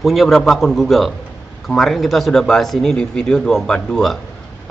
punya berapa akun Google? Kemarin kita sudah bahas ini di video 242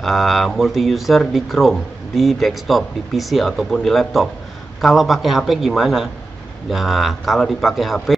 uh, multi user di Chrome di desktop di PC ataupun di laptop. Kalau pakai HP gimana? Nah kalau dipakai HP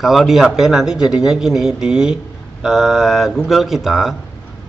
kalau di HP nanti jadinya gini di uh, Google kita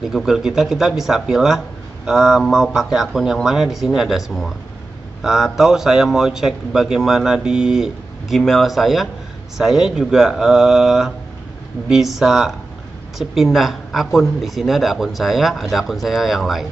di Google kita kita bisa pilih uh, mau pakai akun yang mana di sini ada semua. Atau saya mau cek bagaimana di Gmail saya saya juga uh, bisa pindah akun. Di sini ada akun saya ada akun saya yang lain.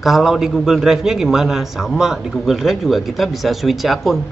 Kalau di Google Drive-nya gimana? Sama. Di Google Drive juga kita bisa switch akun.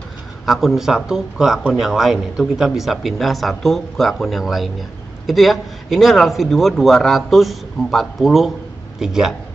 Akun satu ke akun yang lain. Itu kita bisa pindah satu ke akun yang lainnya. Itu ya. Ini adalah video 243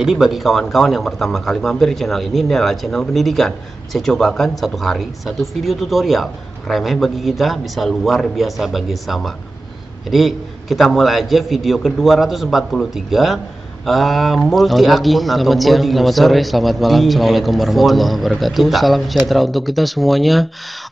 jadi bagi kawan-kawan yang pertama kali mampir di channel ini ini adalah channel pendidikan. Saya cobakan satu hari satu video tutorial. Remeh bagi kita bisa luar biasa bagi sama jadi kita mulai aja video ke 243 Uh, multi selamat pagi, akun selamat atau siang, multi selamat user sore, selamat malam. Assalamualaikum warahmatullahi wabarakatuh. kita. Salam sejahtera untuk kita semuanya.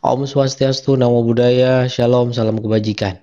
Om Swastiastu, Namo Buddhaya, Shalom, salam kebajikan.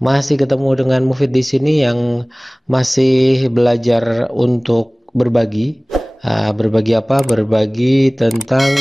Masih ketemu dengan Mufid di sini yang masih belajar untuk berbagi. Uh, berbagi apa? Berbagi tentang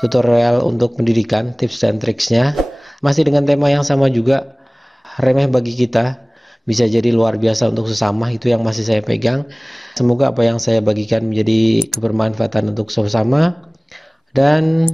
tutorial untuk pendidikan, tips dan triksnya. Masih dengan tema yang sama juga, remeh bagi kita bisa jadi luar biasa untuk sesama itu yang masih saya pegang. Semoga apa yang saya bagikan menjadi kebermanfaatan untuk sesama. Dan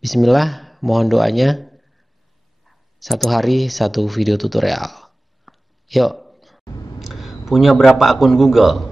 bismillah mohon doanya. Satu hari satu video tutorial. Yuk. Punya berapa akun Google?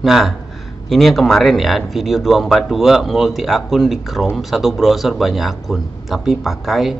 Nah ini yang kemarin ya video 242 multi akun di Chrome satu browser banyak akun. Tapi pakai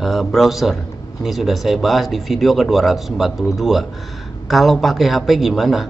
uh, browser ini sudah saya bahas di video ke-242. Kalau pakai HP gimana?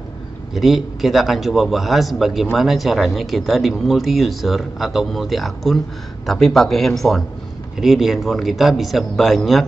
Jadi kita akan coba bahas bagaimana caranya kita di multi user atau multi akun tapi pakai handphone. Jadi di handphone kita bisa banyak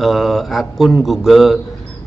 uh, akun Google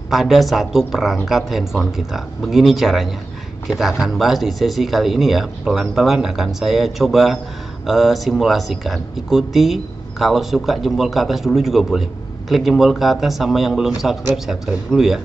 pada satu perangkat handphone kita. Begini caranya. Kita akan bahas di sesi kali ini ya. Pelan-pelan akan saya coba uh, simulasikan. Ikuti kalau suka jempol ke atas dulu juga boleh klik jempol ke atas sama yang belum subscribe subscribe dulu ya.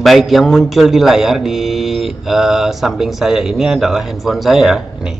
Baik yang muncul di layar di uh, samping saya ini adalah handphone saya. Ini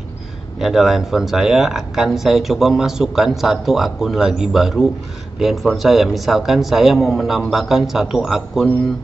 ini adalah handphone saya. Akan saya coba masukkan satu akun lagi baru di handphone saya. Misalkan saya mau menambahkan satu akun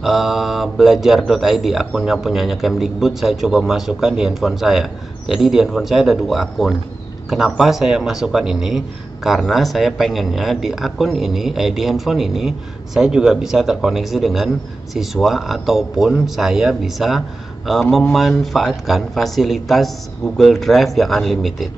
uh, belajar.id akunnya punyanya Kemdikbud saya coba masukkan di handphone saya. Jadi di handphone saya ada dua akun kenapa saya masukkan ini? Karena saya pengennya di akun ini eh di handphone ini saya juga bisa terkoneksi dengan siswa ataupun saya bisa uh, memanfaatkan fasilitas Google Drive yang unlimited.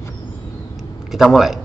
Kita mulai.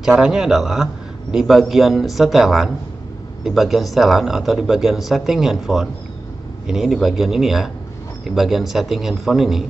Caranya adalah di bagian setelan di bagian setelan atau di bagian setting handphone ini di bagian ini ya di bagian setting handphone ini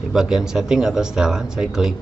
di bagian setting atau setelan saya klik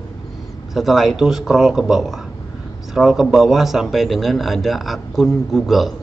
setelah itu scroll ke bawah. Scroll ke bawah sampai dengan ada akun Google.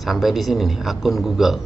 Sampai di sini nih akun Google.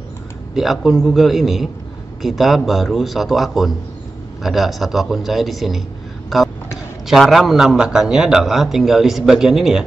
Di akun Google ini kita baru satu akun. Ada satu akun saya di sini. Cara menambahkannya adalah tinggal di bagian ini ya.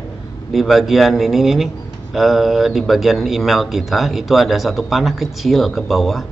Di bagian ini ini e, di bagian email kita itu ada satu panah kecil ke bawah.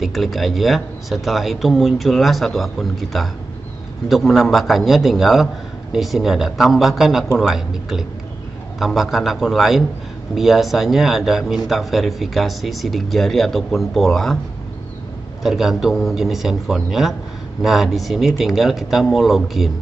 Diklik aja. Setelah itu muncullah satu akun kita untuk menambahkannya tinggal di sini ada tambahkan akun lain diklik. Tambahkan akun lain biasanya ada minta verifikasi sidik jari ataupun pola tergantung jenis handphonenya. Nah di sini tinggal kita mau login.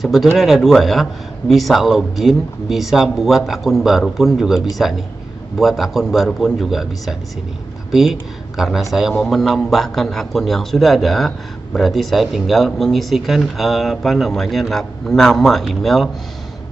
Sebetulnya ada dua ya bisa login bisa buat akun baru pun juga bisa nih. Buat akun baru pun juga bisa di sini tapi karena saya mau menambahkan akun yang sudah ada berarti saya tinggal mengisikan uh, apa namanya nama email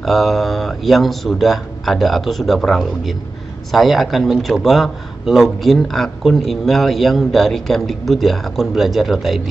uh, yang sudah ada atau sudah pernah login. Saya akan mencoba login akun email yang dari Kemdikbud ya akun belajar.id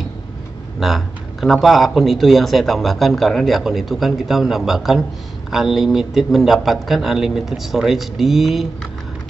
nah kenapa akun itu yang saya tambahkan? Karena di akun itu kan kita menambahkan unlimited mendapatkan unlimited storage di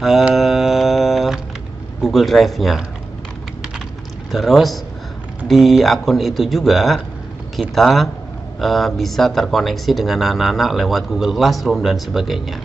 uh, Google Drive-nya. Terus di akun itu juga kita e, bisa terkoneksi dengan anak-anak lewat Google Classroom dan sebagainya.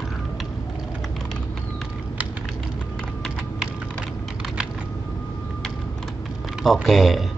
Oke,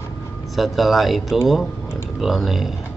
setelah itu belum nih.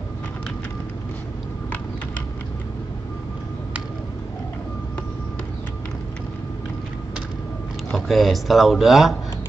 Oke, setelah udah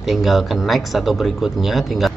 tinggal ke next atau berikutnya tinggal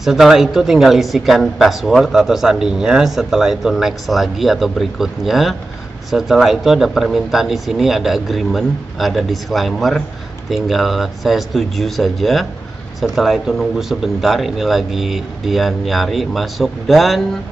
setelah itu tinggal isikan password atau sandinya setelah itu next lagi atau berikutnya. Setelah itu ada permintaan di sini ada agreement ada disclaimer tinggal saya setuju saja. Setelah itu nunggu sebentar ini lagi dia nyari masuk dan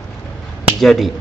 jadi.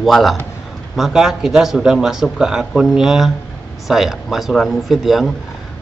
Wala maka kita sudah masuk ke akunnya saya Masuran Mufid yang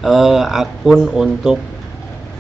uh, akun untuk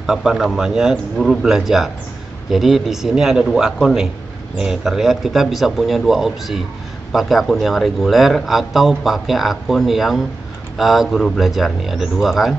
apa namanya guru belajar. Jadi di sini ada dua akun nih. Nih terlihat kita bisa punya dua opsi, pakai akun yang reguler atau pakai akun yang uh, guru belajar nih. Ada dua kan.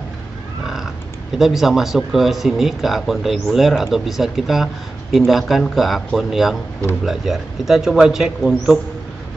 Nah kita bisa masuk ke sini ke akun reguler atau bisa kita pindahkan ke akun yang guru belajar. Kita coba cek untuk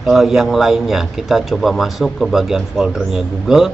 uh, yang lainnya. Kita coba masuk ke bagian foldernya Google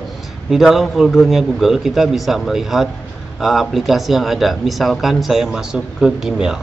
di dalam foldernya Google kita bisa melihat uh, aplikasi yang ada. Misalkan saya masuk ke Gmail.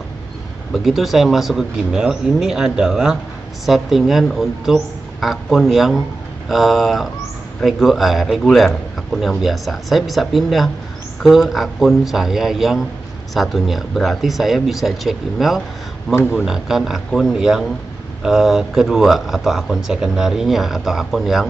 Begitu saya masuk ke Gmail, ini adalah settingan untuk akun yang uh, regu uh, reguler, akun yang biasa. Saya bisa pindah ke akun saya yang satunya. Berarti saya bisa cek email menggunakan akun yang uh, kedua atau akun sekundarinya atau akun yang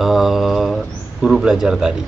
uh, guru belajar tadi.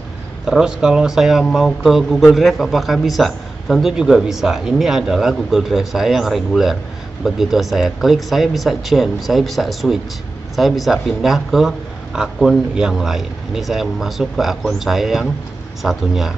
Terus kalau saya mau ke Google Drive apakah bisa? Tentu juga bisa. Ini adalah Google Drive saya yang reguler. Begitu saya klik, saya bisa change, saya bisa switch. Saya bisa pindah ke akun yang lain. Ini saya masuk ke akun saya yang satunya.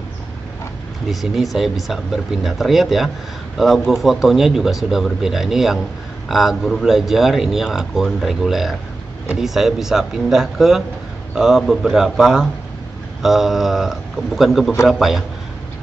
Di sini saya bisa berpindah. Terlihat ya, logo fotonya juga sudah berbeda. Ini yang uh, guru belajar, ini yang akun reguler. Jadi saya bisa pindah ke uh, beberapa uh, bukan ke beberapa ya.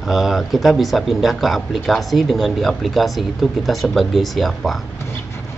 Uh, kita bisa pindah ke aplikasi dengan di aplikasi itu kita sebagai siapa.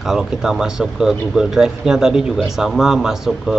Kalau kita masuk ke Google Drive-nya tadi juga sama masuk ke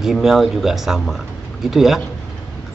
Gmail juga sama. Gitu ya.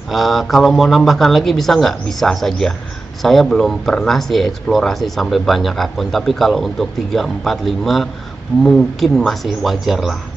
Uh, kalau mau nambahkan lagi bisa nggak? Bisa saja. Saya belum pernah sih eksplorasi sampai banyak akun tapi kalau untuk 3, 4, 5 mungkin masih wajar lah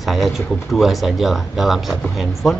saya cukup dua saja lah dalam satu handphone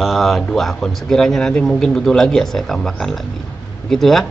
uh, dua akun. Sekiranya nanti mungkin butuh lagi ya saya tambahkan lagi. Begitu ya.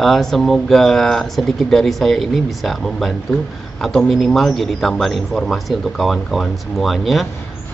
Uh, semoga sedikit dari saya ini bisa membantu atau minimal jadi tambahan informasi untuk kawan-kawan semuanya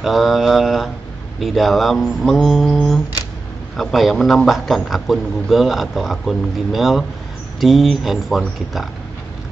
uh, di dalam meng apa ya menambahkan akun Google atau akun Gmail di handphone kita.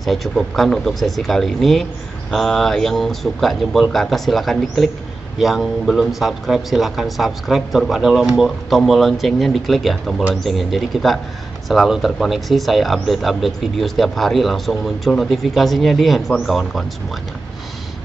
Saya cukupkan untuk sesi kali ini uh, yang suka jempol ke atas silahkan diklik. Yang belum subscribe silahkan subscribe. Terus ada lombok tombol loncengnya diklik ya tombol loncengnya. Jadi kita selalu terkoneksi saya update-update video setiap hari langsung muncul notifikasinya di handphone kawan-kawan semuanya.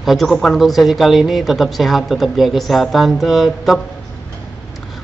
Saya cukupkan untuk sesi kali ini. Tetap sehat tetap jaga kesehatan tetap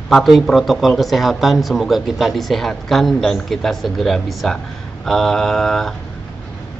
patuhi protokol kesehatan. Semoga kita disehatkan dan kita segera bisa uh,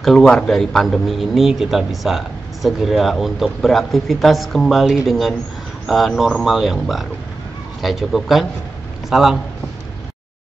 keluar dari pandemi ini kita bisa segera untuk beraktivitas kembali dengan uh, normal yang baru. Saya cukupkan. Salam.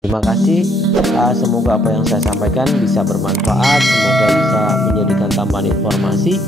Terima kasih. Uh, semoga apa yang saya sampaikan bisa bermanfaat. Semoga bisa menjadikan tambahan informasi.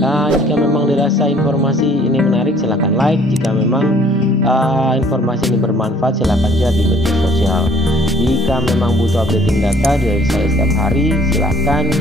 Uh, jika memang dirasa informasi ini menarik, silahkan like. Jika memang uh, informasi ini bermanfaat, silahkan share di media sosial. Jika memang butuh updating data dari saya setiap hari, silahkan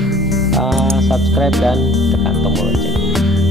uh, subscribe dan tekan tombol lonceng.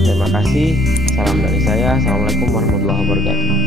Terima kasih. Salam dari saya. Assalamualaikum warahmatullahi wabarakatuh.